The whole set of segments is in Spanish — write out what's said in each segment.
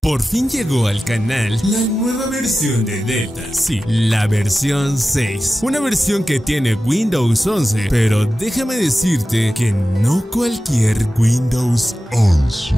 Por fin llegó al canal la nueva versión de Delta, sí, la versión 6. Una versión que tiene Windows 11, pero déjame decirte que no cualquier Windows 11.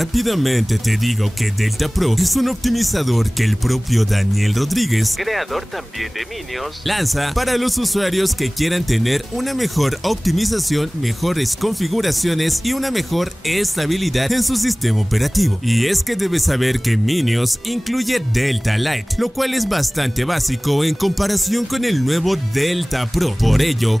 web. Rápidamente te digo que Delta Pro es un optimizador que el propio Daniel Rodríguez, creador también de Minions, lanza para los usuarios que quieran tener una mejor optimización, mejores configuraciones y una mejor estabilidad en su sistema operativo. Y es que debes saber que Minions incluye Delta Lite, lo cual es bastante básico en comparación con el nuevo Delta Pro. Por ello,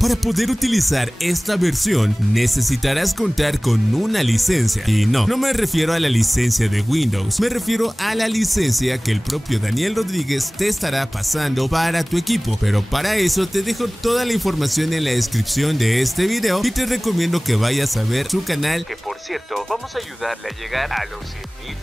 para poder utilizar esta versión necesitarás contar con una licencia. Y no, no me refiero a la licencia de Windows, me refiero a la licencia que el propio Daniel Rodríguez te estará pasando para tu equipo. Pero para eso te dejo toda la información en la descripción de este video y te recomiendo que vayas a ver su canal, que por cierto, vamos a ayudarle a llegar a los 100.000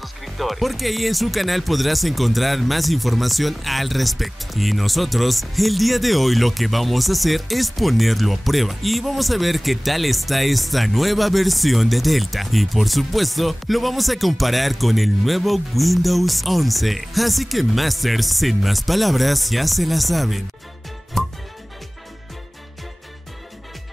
suscriptores. Porque ahí en su canal podrás encontrar más información al respecto. Y nosotros, el día de hoy lo que vamos a hacer es ponerlo a prueba. Y vamos a ver qué tal está esta nueva versión de Delta. Y por supuesto, lo vamos a comparar con el nuevo Windows 11. Así que Masters, sin más palabras, ya se la saben.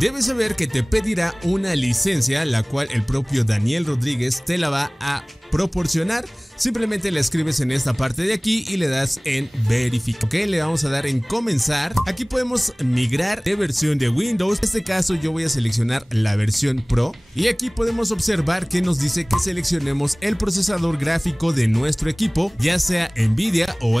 Debes saber que te pedirá una licencia, la cual el propio Daniel Rodríguez te la va a proporcionar Simplemente le escribes en esta parte de aquí y le das en verificar. Ok, le vamos a dar en comenzar. Aquí podemos migrar de versión de Windows. En este caso yo voy a seleccionar la versión Pro. Y aquí podemos observar que nos dice que seleccionemos el procesador gráfico de nuestro equipo, ya sea Nvidia o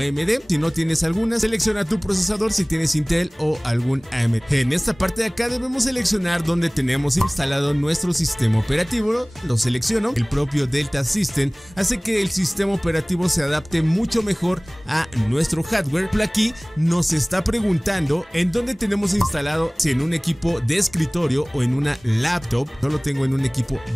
AMD. Si no tienes alguna, selecciona tu procesador si tienes Intel o algún AMD. En esta parte de acá debemos seleccionar donde tenemos instalado nuestro sistema operativo. Lo selecciono, el propio Delta System hace que el sistema operativo se adapte mucho mejor a nuestro hardware. Aquí nos está preguntando en dónde tenemos instalado, si en un equipo de escritorio o en una laptop. No lo en un equipo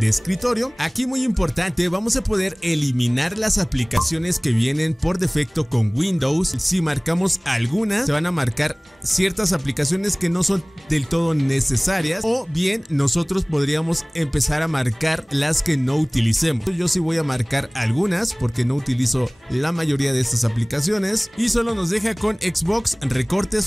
de escritorio. Aquí muy importante, vamos a poder eliminar las aplicaciones que vienen por defecto con Windows. Si marcamos algunas, se van a marcar ciertas aplicaciones que no son del todo necesarias o bien nosotros podríamos empezar a marcar las que no utilicemos. Yo sí voy a marcar algunas porque no utilizo la mayoría de estas aplicaciones y solo nos deja con Xbox, recortes,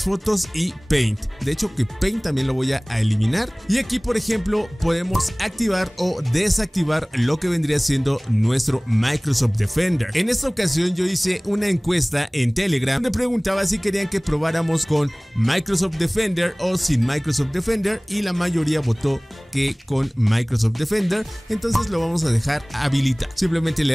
fotos y Paint. De hecho que Paint también lo voy a eliminar y aquí por ejemplo podemos activar o desactivar lo que vendría siendo nuestro Microsoft Defender. En esta ocasión yo hice una encuesta en Telegram donde preguntaba si querían que probáramos con Microsoft Defender o sin Microsoft Defender y la mayoría votó que con Microsoft Defender entonces lo vamos a dejar habilitado simplemente le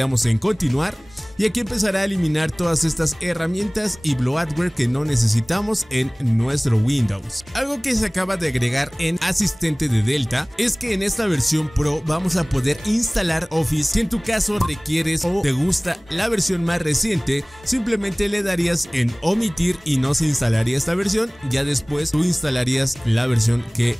damos en continuar y aquí empezará a eliminar todas estas herramientas y bloatware que no necesitamos en nuestro Windows. Algo que se acaba de agregar en asistente de Delta es que en esta versión Pro vamos a poder instalar Office. Si en tu caso requieres o te gusta la versión más reciente, simplemente le darías en omitir y no se instalaría esta versión. Ya después tú instalarías la versión que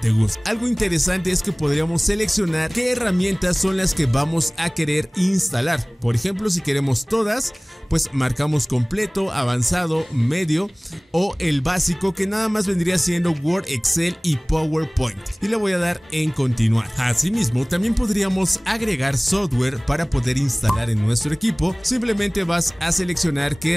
te gusta. Algo interesante es que podríamos seleccionar qué herramientas son las que vamos a querer instalar. Por ejemplo, si queremos todas, pues marcamos completo, avanzado, medio o el básico que nada más vendría siendo Word, Excel y PowerPoint. Y le voy a dar en continuar. Así Asimismo, también podríamos agregar software para poder instalar en nuestro equipo. Simplemente vas a seleccionar qué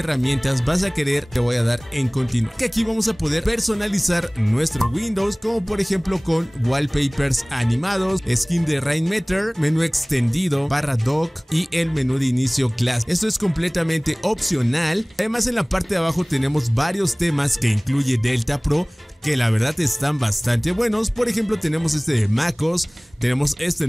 herramientas vas a querer. Te voy a dar en continuar. Que aquí vamos a poder personalizar nuestro Windows, como por ejemplo con wallpapers animados, skin de Rainmeter, menú extendido, barra dock y el menú de inicio class. Esto es completamente opcional. Además en la parte de abajo tenemos varios temas que incluye Delta Pro que la verdad están bastante buenos. Por ejemplo, tenemos este de MacOS, tenemos este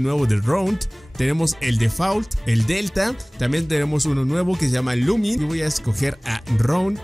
nuevo de Round, tenemos el Default, el Delta, también tenemos uno nuevo que se llama Lumin. voy a escoger a Round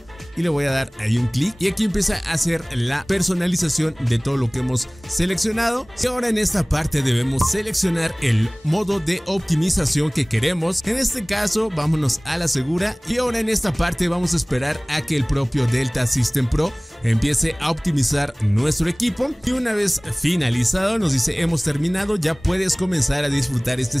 y le voy a dar ahí un clic. Y aquí empieza a hacer la personalización de todo lo que hemos seleccionado. Y ahora en esta parte debemos seleccionar el modo de optimización que queremos. En este caso vámonos a la segura. Y ahora en esta parte vamos a esperar a que el propio Delta System Pro empiece a optimizar nuestro equipo. Y una vez finalizado nos dice hemos terminado ya puedes comenzar a disfrutar este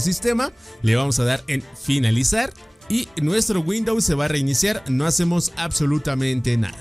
sistema le vamos a dar en finalizar y nuestro Windows se va a reiniciar, no hacemos absolutamente nada.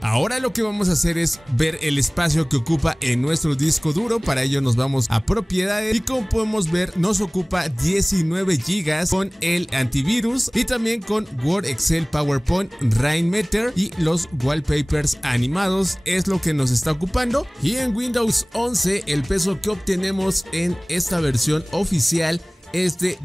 Ahora lo que vamos a hacer es ver el espacio que ocupa en nuestro disco duro. Para ello nos vamos a propiedades y como podemos ver nos ocupa 19 GB con el antivirus y también con Word, Excel, PowerPoint, Rainmeter y los wallpapers animados es lo que nos está ocupando. Y en Windows 11 el peso que obtenemos en esta versión oficial es de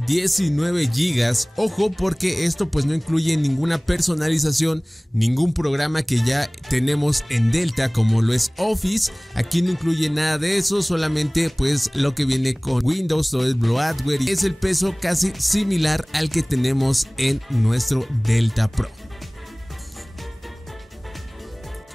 19 gigas. Ojo porque esto pues no incluye ninguna personalización, ningún programa que ya tenemos en Delta como lo es Office. Aquí no incluye nada de eso, solamente pues lo que viene con Windows, todo es bloatware y es el peso casi similar al que tenemos en nuestro Delta Pro.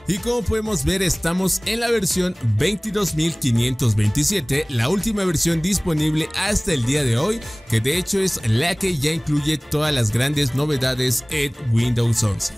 Y como podemos ver estamos en la versión 22.527, la última versión disponible hasta el día de hoy, que de hecho es la que ya incluye todas las grandes novedades en Windows 11.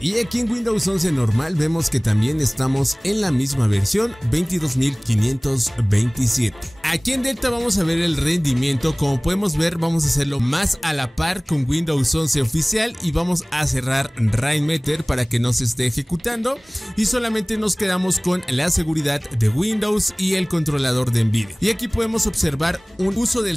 Y aquí en Windows 11 normal vemos que también estamos en la misma versión 22.527. Aquí en Delta vamos a ver el rendimiento, como podemos ver vamos a hacerlo más a la par con Windows 11 oficial y vamos a cerrar Rainmeter para que no se esté ejecutando y solamente nos quedamos con la seguridad de Windows y el controlador de Nvidia. Y aquí podemos observar un uso del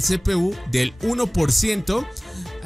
CPU del 1%,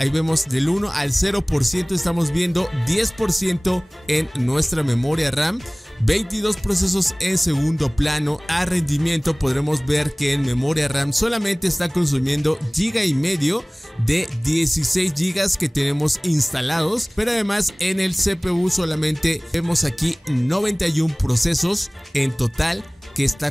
Ahí vemos del 1 al 0% estamos viendo 10% en nuestra memoria RAM. 22 procesos en segundo plano. A rendimiento podremos ver que en memoria RAM solamente está consumiendo giga y medio de 16 gigas que tenemos instalados pero además en el CPU solamente vemos aquí 91 procesos en total que está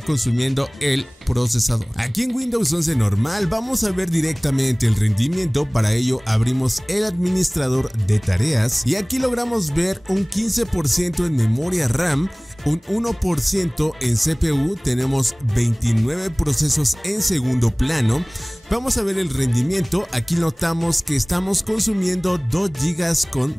consumiendo el procesador. Aquí en Windows 11 normal vamos a ver directamente el rendimiento, para ello abrimos el administrador de tareas y aquí logramos ver un 15% en memoria RAM un 1% en CPU, tenemos 29 procesos en segundo plano. Vamos a ver el rendimiento, aquí notamos que estamos consumiendo 2 GB con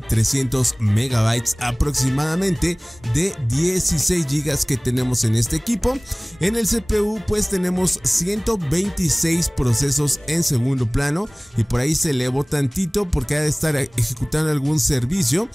300 megabytes aproximadamente de 16 GB que tenemos en este equipo. En el CPU pues tenemos 126 procesos en segundo plano y por ahí se elevó tantito porque ha de estar ejecutando algún servicio.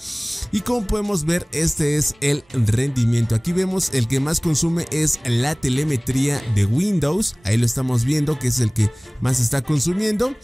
Y como podemos ver este es el rendimiento aquí vemos el que más consume es la telemetría de Windows. Ahí lo estamos viendo que es el que más está consumiendo.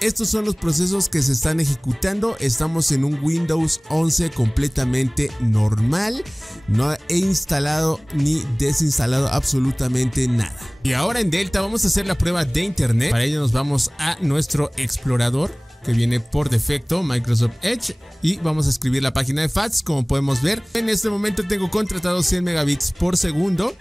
Estos son los procesos que se están ejecutando. Estamos en un Windows 11 completamente normal. No he instalado ni desinstalado absolutamente nada. Y ahora en Delta vamos a hacer la prueba de internet. Para ello nos vamos a nuestro explorador que viene por defecto Microsoft Edge y vamos a escribir la página de FATS como podemos ver. En este momento tengo contratado 100 megabits por segundo.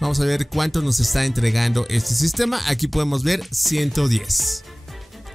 Vamos a ver cuánto nos está entregando este sistema. Aquí podemos ver 110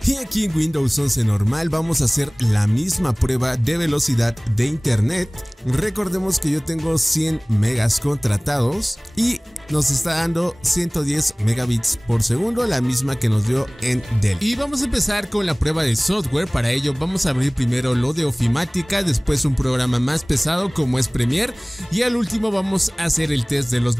y aquí en Windows 11 normal vamos a hacer la misma prueba de velocidad de internet. Recordemos que yo tengo 100 megas contratados y nos está dando 110 megabits por segundo, la misma que nos dio en Dell. Y vamos a empezar con la prueba de software. Para ello vamos a abrir primero lo de ofimática, después un programa más pesado como es Premiere y al último vamos a hacer el test de los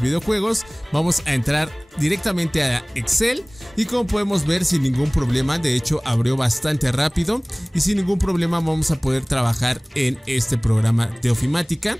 videojuegos. Vamos a entrar directamente a Excel y como podemos ver sin ningún problema, de hecho abrió bastante rápido y sin ningún problema vamos a poder trabajar en este programa de ofimática.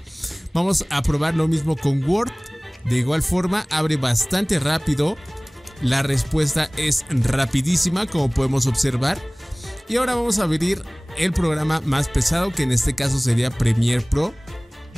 Vamos a probar lo mismo con Word de igual forma, abre bastante rápido. la respuesta es rapidísima como podemos observar. Y ahora vamos a abrir el programa más pesado que en este caso sería Premiere Pro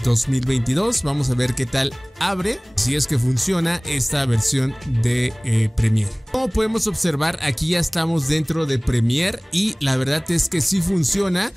2022. Vamos a ver qué tal abre, si es que funciona esta versión de eh, Premiere. Como podemos observar, aquí ya estamos dentro de Premiere y la verdad es que sí funciona.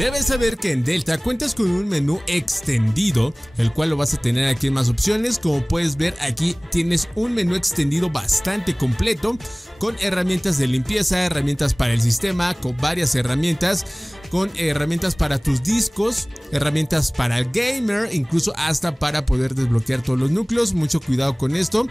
Debes saber que en Delta cuentas con un menú extendido, el cual lo vas a tener aquí en más opciones. Como puedes ver aquí tienes un menú extendido bastante completo con herramientas de limpieza, herramientas para el sistema, con varias herramientas con herramientas para tus discos, herramientas para el gamer, incluso hasta para poder desbloquear todos los núcleos. Mucho cuidado con esto.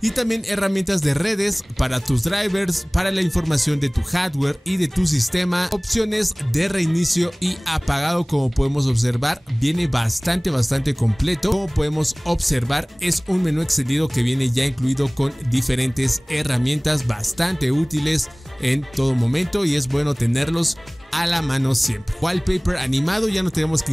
Y también herramientas de redes para tus drivers, para la información de tu hardware y de tu sistema. Opciones de reinicio y apagado como podemos observar. Viene bastante, bastante completo. Como podemos observar es un menú extendido que viene ya incluido con diferentes herramientas bastante útiles en todo momento y es bueno tenerlos a la mano siempre. Wallpaper animado, ya no tenemos que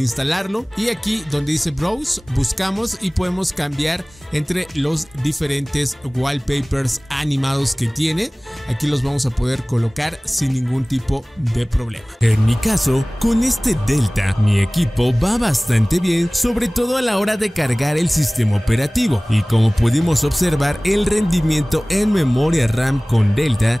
instalarlo. Y aquí donde dice Browse, buscamos y podemos cambiar entre los diferentes wallpapers animados que tiene. Aquí los vamos a poder colocar sin ningún tipo de problema. En mi caso, con este Delta, mi equipo va bastante bien, sobre todo a la hora de cargar el sistema operativo. Y como pudimos observar, el rendimiento en memoria RAM con Delta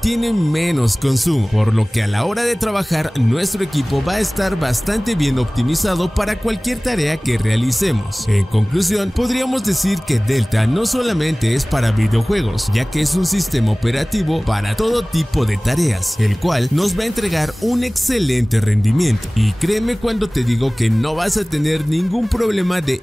tiene menos consumo, por lo que a la hora de trabajar nuestro equipo va a estar bastante bien optimizado para cualquier tarea que realicemos. En conclusión, podríamos decir que Delta no solamente es para videojuegos, ya que es un sistema operativo para todo tipo de tareas, el cual nos va a entregar un excelente rendimiento. Y créeme cuando te digo que no vas a tener ningún problema de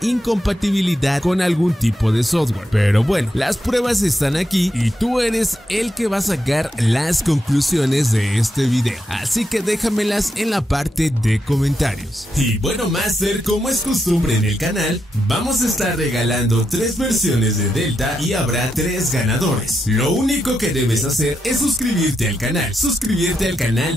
incompatibilidad con algún tipo de software. Pero bueno, las pruebas están aquí y tú eres el que va a sacar las conclusiones de este video. Así que déjame en la parte de comentarios. Y bueno Master, como es costumbre en el canal, vamos a estar regalando tres versiones de Delta y habrá tres ganadores. Lo único que debes hacer es suscribirte al canal, suscribirte al canal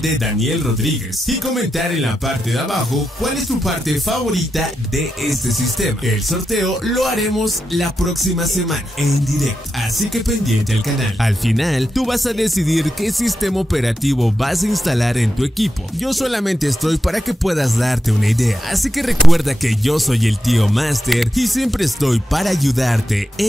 de Daniel Rodríguez y comentar en la parte de abajo cuál es tu parte favorita de este sistema. El sorteo lo haremos la próxima semana en directo, así que pendiente al canal. Al final, tú vas a decidir qué sistema operativo vas a instalar en tu equipo. Yo solamente estoy para que puedas darte una idea. Así que recuerda que yo soy el tío Master y siempre estoy para ayudarte e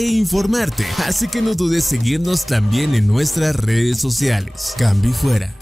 informarte. Así que no dudes seguirnos también en nuestras redes sociales. Cambi fuera.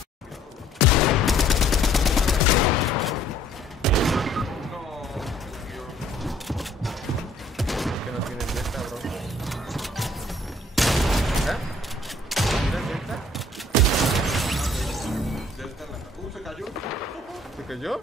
¿Este ¿Se cayó?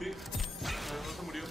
Sí. No se murió.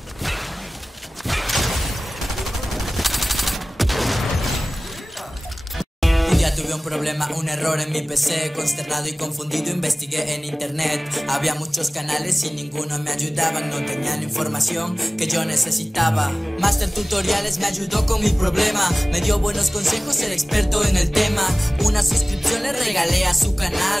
Ya tuve un problema, un error en mi PC Consternado y confundido investigué en internet Había muchos canales y ninguno me ayudaba No tenía la información que yo necesitaba Master Tutoriales me ayudó con mi problema Me dio buenos consejos, el experto en el tema Una suscripción le regalé a su canal